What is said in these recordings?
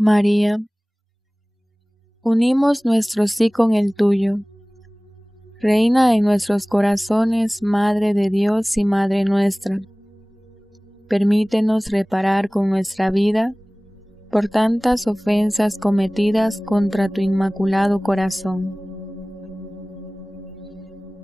María, unimos nuestro sí con el tuyo. Reina en nuestros corazones, Madre de Dios y Madre nuestra. Permítenos reparar con nuestra vida por tantas ofensas cometidas contra tu inmaculado corazón.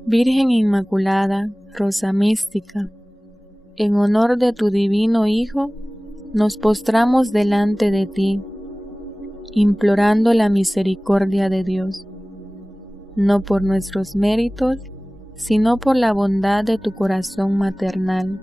Virgen Inmaculada, Rosa Mística, en honor de tu divino Hijo, nos postramos delante de ti implorando la misericordia de Dios, no por nuestros méritos, sino por la bondad de tu corazón maternal.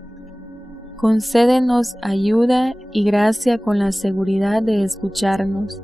Concédenos ayuda y gracia con la seguridad de escucharnos.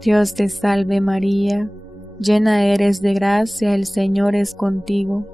Dios te salve María, llena eres de gracia, el Señor es contigo.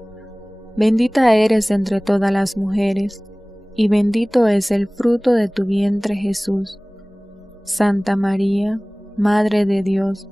Bendita eres entre todas las mujeres, y bendito es el fruto de tu vientre Jesús. Santa María, Madre de Dios,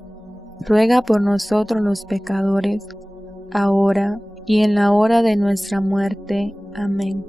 ruega por nosotros los pecadores, ahora y en la hora de nuestra muerte. Amén.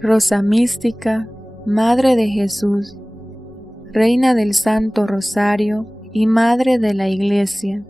Rosa Mística, Madre de Jesús, Reina del Santo Rosario y Madre de la Iglesia,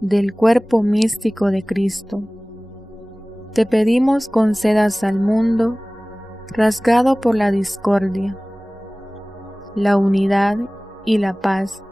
del cuerpo místico de Cristo, te pedimos concedas al mundo rasgado por la discordia, la unidad y la paz,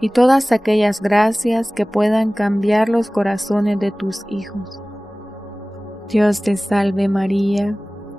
y todas aquellas gracias que puedan cambiar los corazones de tus hijos. Dios te salve María,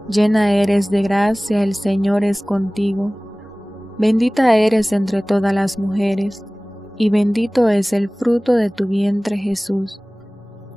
llena eres de gracia, el Señor es contigo, bendita eres entre todas las mujeres, y bendito es el fruto de tu vientre Jesús.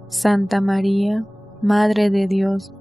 Santa María, Madre de Dios,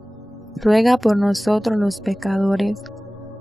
ruega por nosotros los pecadores,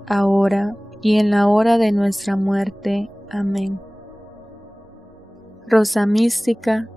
ahora y en la hora de nuestra muerte. Amén. Rosa mística,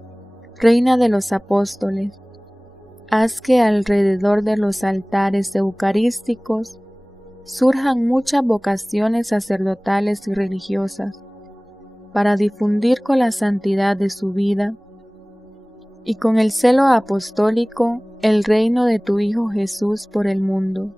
Reina de los Apóstoles, haz que alrededor de los altares eucarísticos surjan muchas vocaciones sacerdotales y religiosas para difundir con la santidad de su vida y con el celo apostólico el reino de tu Hijo Jesús por el mundo.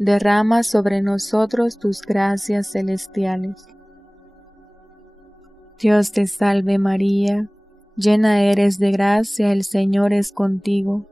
Derrama sobre nosotros tus gracias celestiales. Dios te salve María, llena eres de gracia, el Señor es contigo.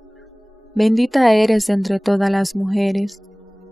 Bendita eres entre todas las mujeres,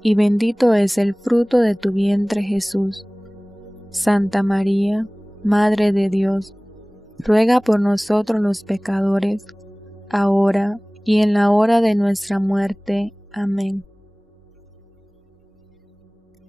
y bendito es el fruto de tu vientre Jesús. Santa María, Madre de Dios, ruega por nosotros los pecadores, ahora y en la hora de nuestra muerte. Amén.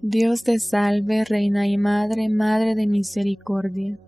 Dios te salve, Reina y Madre, Madre de misericordia,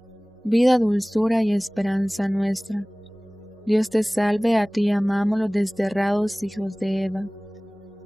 vida, dulzura y esperanza nuestra. Dios te salve, a ti amamos los desterrados hijos de Eva.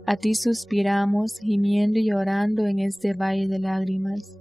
A ti suspiramos, gimiendo y llorando en este valle de lágrimas.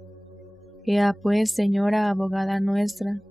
Ea pues, Señora abogada nuestra,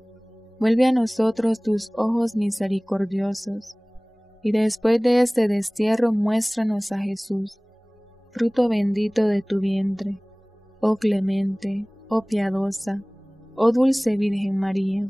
Vuelve a nosotros tus ojos misericordiosos, y después de este destierro muéstranos a Jesús, fruto bendito de tu vientre, oh clemente, oh piadosa, oh dulce Virgen María.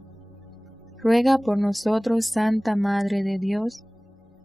Ruega por nosotros, Santa Madre de Dios,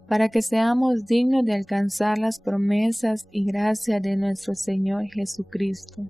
para que seamos dignos de alcanzar las promesas y gracias de nuestro Señor Jesucristo.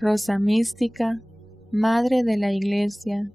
Rosa mística, Madre de la Iglesia,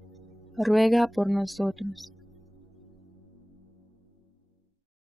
ruega por nosotros.